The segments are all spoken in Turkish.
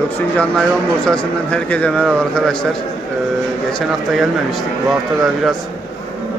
Göksun Canlı Hayvan Borsası'ndan herkese merhaba arkadaşlar. Ee, geçen hafta gelmemiştik. Bu hafta da biraz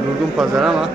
durgun pazar ama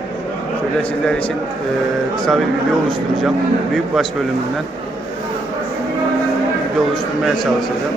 şöyle sizler için e, kısa bir video oluşturacağım. Büyükbaş bölümünden video oluşturmaya çalışacağım.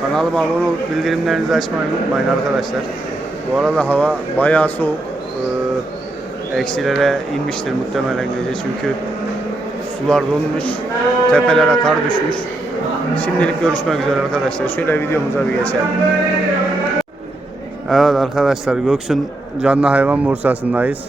Kanalıma abone olup bildirimlerinizi açmayı unutmayın arkadaşlar. Bu arada hava bayağı soğuk. Ee, eksilere inmiştir muhtemelen gece çünkü sular donmuş, tepelere kar düşmüş. Şimdilik görüşmek üzere arkadaşlar. Şöyle videomuza bir geçelim. Evet arkadaşlar Göksun Canlı Hayvan Borsası'ndayız.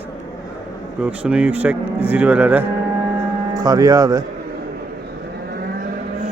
Göksun'un yüksek zirvelere kar yağdı.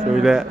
Şöyle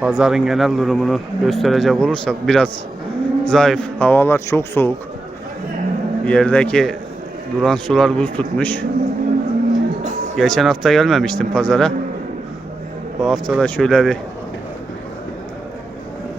pazarın genel durumunu gösterecek olursak biraz zayıf. Havalar çok soğuk. Yerdeki duran sular buz tutmuş. Geçen hafta gelmemiştim pazara. Bu hafta da şöyle bir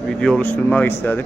video oluşturmak istedim.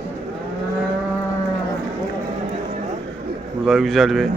Burada güzel bir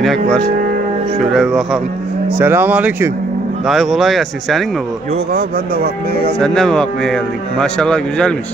inek var. Şöyle bir bakalım. Selamun aleyküm. Dayı kolay gelsin. Senin mi bu? Yok abi ben de bakmaya geldim. Sen de mi bakmaya geldin? Maşallah güzelmiş.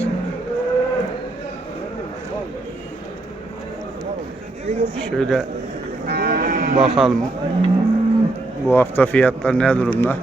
Şöyle bakalım. Bu hafta fiyatlar ne durumda?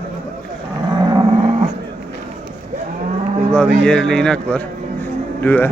Burada bir yerli inek var. Düve.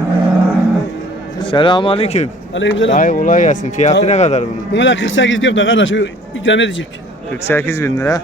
Selamünaleyküm. Aleykümselam. Dayı kolay gelsin. Fiyatı ne kadar bunun? Buna da 48 diyor da kardeş ikram edecek. 48 bin lira.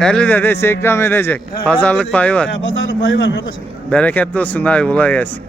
50 de dese ikram edecek. Pazarlık payı var. He, pazarlık payı var kardeşim. Bereketli olsun dayı kolay gelsin.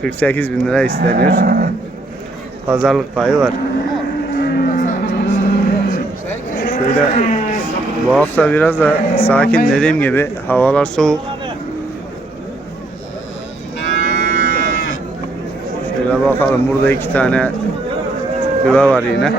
48 bin lira isteniyor. Pazarlık payı var. Şöyle bu hafta biraz da sakin dediğim gibi havalar soğuk. Şöyle bakalım burada iki tane düve var yine.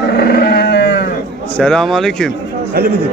Selamünaleyküm. Ali midir?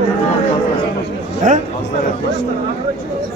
He?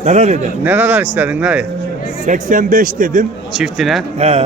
Karar eder. Ne kadar istedin dayı? 85 dedim. Çiftine. He.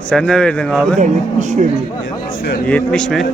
Sen ne verdin abi? Bu da 70 veriyor. 70 mi?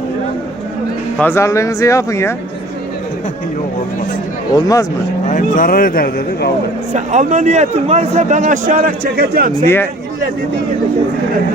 Pazarlığınızı yapın ya. Yok olmaz. Olmaz mı? Hayır zarar eder dedi kaldı. Sen alma niyetin varsa ben aşağıya çekeceğim. Niye? Sen illa dediğin yerde kesinlikle.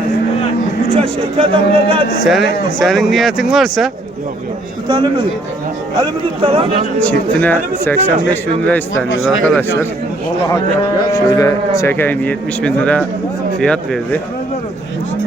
Üç aşağı iki adam geldi. Senin, senin niyetin varsa Yok yok. Tutalım mı? Ali mi tutalım? çiftine 85 bin lira isteniyor arkadaşlar. Vallahi hak ya. Şöyle çekeyim 70 bin lira fiyat verdi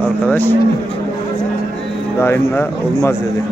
arkadaş. Daim da olmaz dedi.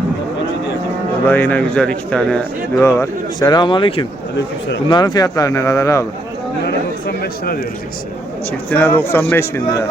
Burada yine güzel iki tane düve var. Selamun aleyküm. Aleykümselam. Bunların fiyatları ne kadar abi? Bunlara 95 lira diyoruz ikisi. Çiftine 95 bin lira.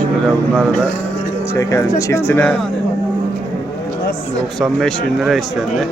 Şöyle bunları da çekelim. Çiftine 95 bin lira istendi.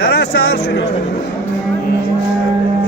Yarasa al şunu.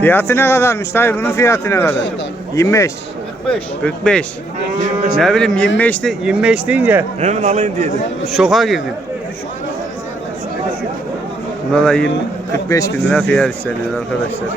Fiyatı ne kadarmış dayı? Bunun fiyatı ne kadar? 25. 45. Ne bileyim 25 de, 25 deyince Hemen alayım diyelim. şoka girdim. Buna da 20, 45 bin lira fiyat isteniyor arkadaşlar.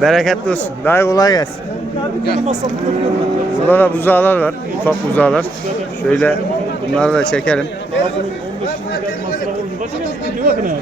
Bereketli olsun. Dayı kolay gelsin. Burada da buzağlar var. Ufak buzağlar. Şöyle bunları da çekelim.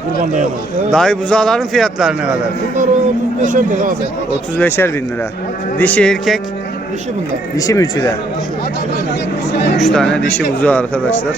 Kurban dayanır. Dayı buzağların fiyatları ne kadar? Bunlar 35'er lira abi. 35'er bin lira. Dişi erkek, Dişi bunlar. dişi mi üçü de? Üç tane dişi buzağı arkadaşlar.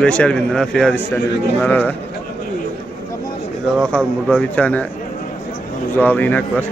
35'er bin lira fiyat isteniyor bunlara da. Şöyle bakalım burada bir tane buzağlı inek var.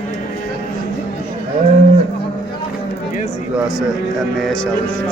Buzağısı emmeye çalışıyor.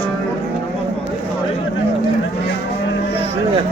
Şöyle.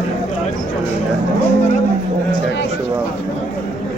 Çekmiş olalım.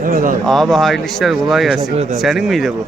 Evet abi. Hayırlı işler kolay gelsin. Senin miydi bu?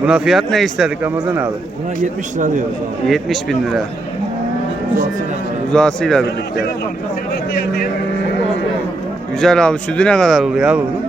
Buna fiyat ne istedik Ramazan abi? Buna 70 lira diyoruz abi. 70 bin lira. Uzağısıyla birlikte. Güzel abi sütü ne kadar oluyor abi bunun?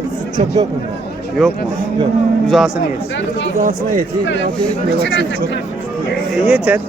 Abi süt çok yok bunda. Yok mu? Yok. Uzağısını yetsin. Gıdasına yetiyor. Ya bu etmiyor. Bak çok çok. E, yeter.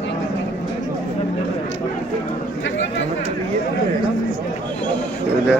Şöyle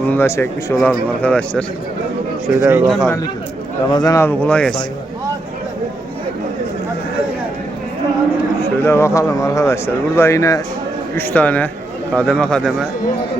bunu da çekmiş olalım arkadaşlar. Şöyle bir bakalım. Ramazan abi kolay gelsin. Şöyle bakalım arkadaşlar. Burada yine 3 tane kademe kademe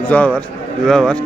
buzağı var, düve var.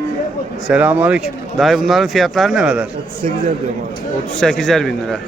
Selamünaleyküm. Dayı bunların fiyatları ne kadar? 38'er diyorum abi. 38'er bin lira.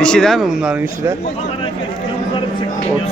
Dişi değil mi bunların üçü de?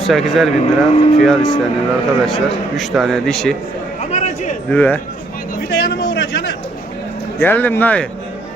38'er bin lira fiyat isteniyor arkadaşlar. 3 tane dişi, düve. bir de yanıma uğra canım. Geldim dayı.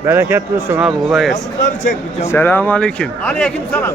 Bereketli olsun abi kolay gelsin. Bunları çekmeyeceğim. Selamünaleyküm. Aleyküm selam.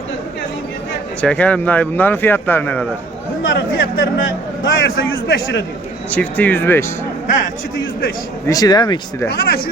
Çekelim dayı. Bunların fiyatları ne kadar? Bunların fiyatlarına dairse 105 lira diyor. Çifti 105. He çiti 105. Dişi değil mi ikisi de? Bakana şu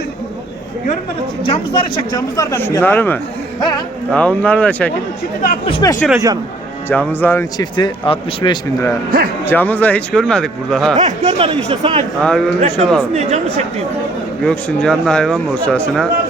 görünmedi camızları çek camızlar benim Şunları mı? He. Ya onları da çekin. Onun çiti de 65 lira canım. Camızların çifti 65 bin lira. Camız da hiç görmedik burada ha. He görmedin işte sana. Ha, görmüş olalım. diye camı çektim. Göksun Canlı Hayvan Borsası'na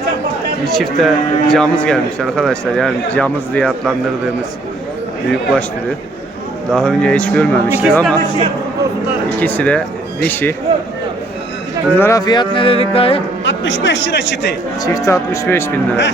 bir çifte camız gelmiş arkadaşlar. Yani camız diye adlandırdığımız büyükbaş türü. Daha önce hiç görmemiştik ama şey ikisi de dişi. Bunlara fiyat ne dedik dayı? 65 lira çiti. Çifti 65 bin lira.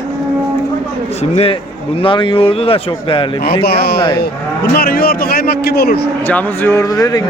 Şimdi bunların yoğurdu da çok değerli. Aba. dayı? Bunların yoğurdu kaymak gibi olur. Camız yoğurdu dedik mi?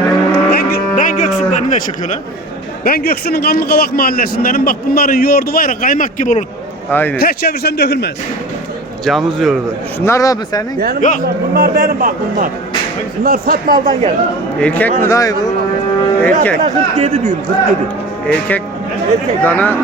Ben, Gö- ben Göksu beni de çekiyor lan. Ben Göksu'nun Kanlı Kavak mahallesindenim. Bak bunların yoğurdu var ya kaymak gibi olur. Aynen. Ters çevirsen dökülmez. Camız yoğurdu. Şunlar da mı senin? Yani Yok. bunlar, bunlar benim bak bunlar. Bunlar Fatmal'dan geldi. Erkek mi dayı bu? Erkek. Fiyatlar 47 diyorum 47. Erkek Erkek. Dana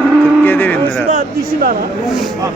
47 bin lira. Dişi var ha.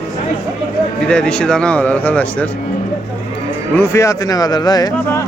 Bir de dişi dana var arkadaşlar. Bunun fiyatı ne kadar dayı? Baba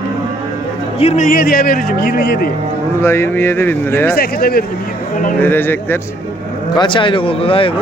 27'ye vereceğim 27'ye. Bunu da 27 bin liraya 28'e vereceğim. 20 falan olur. verecekler. Kaç aylık oldu dayı bu?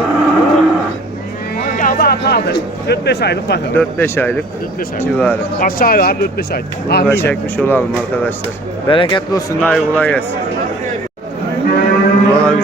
Ya daha kaldı. 4-5 aylık bakın. 4-5 aylık 4-5 aylık. civarı. Aşağı var 4-5 aylık. Bunu da çekmiş olalım arkadaşlar. Bereketli olsun dayı kolay gelsin.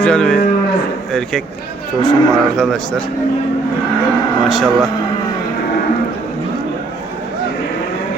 Güzel bir erkek tosun var arkadaşlar. Maşallah.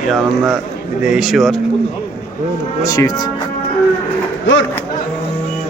Yanında bir değişi var. Çift. Dur.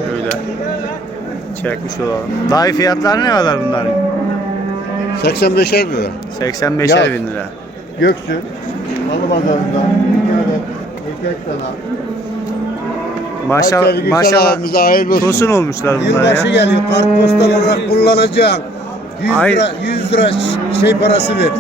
Şöyle. Çekmiş olalım. Dayı fiyatları ne kadar bunların? 85'er lira. 85'er Ya. bin lira. Göksü, Malı Pazarı'nda iki adet erkek dana. Maşallah, maşallah Gülşen hayırlı olsun. tosun olmuşlar bunlar Yılbaşı ya. geliyor, kartpostal olarak kullanacaksın. 100 Ay- lira, 100 lira ş- şey parası ver.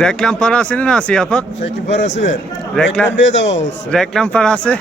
Reklam parasını nasıl yapak? Çekim parası ver. Reklam- bedava olsun. Reklam parası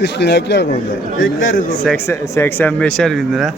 Üstüne ekler bunu. Ekleriz onu. 80, 85'er bin lira.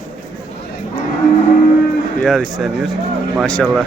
Fiyat isteniyor. Maşallah.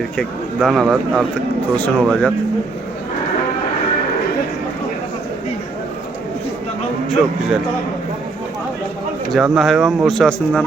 Erkek danalar artık tosun olacak. Çok güzel. Canlı hayvan borsasından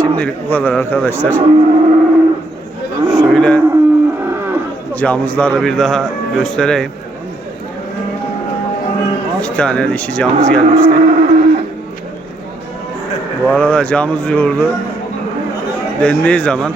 şimdilik bu kadar arkadaşlar. Şöyle camızları bir daha göstereyim. İki tane dişi camız gelmişti. Bu arada camız yoğurdu dendiği zaman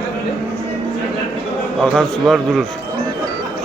akan sular durur.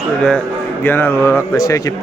Şöyle genel olarak da çekip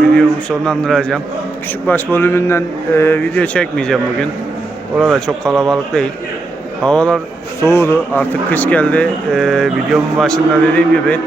videomu sonlandıracağım. Küçük baş bölümünden e, video çekmeyeceğim bugün. Orada çok kalabalık değil. Havalar soğudu. Artık kış geldi. E, videomun başında dediğim gibi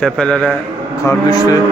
tepelere kar düştü.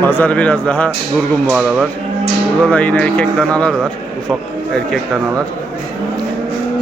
Pazar biraz daha durgun bu aralar. Burada da yine erkek danalar var. Ufak erkek danalar.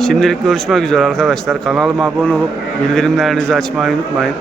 Şimdilik görüşmek üzere arkadaşlar. Kanalıma abone olup bildirimlerinizi açmayı unutmayın.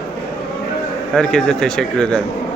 Herkese teşekkür ederim.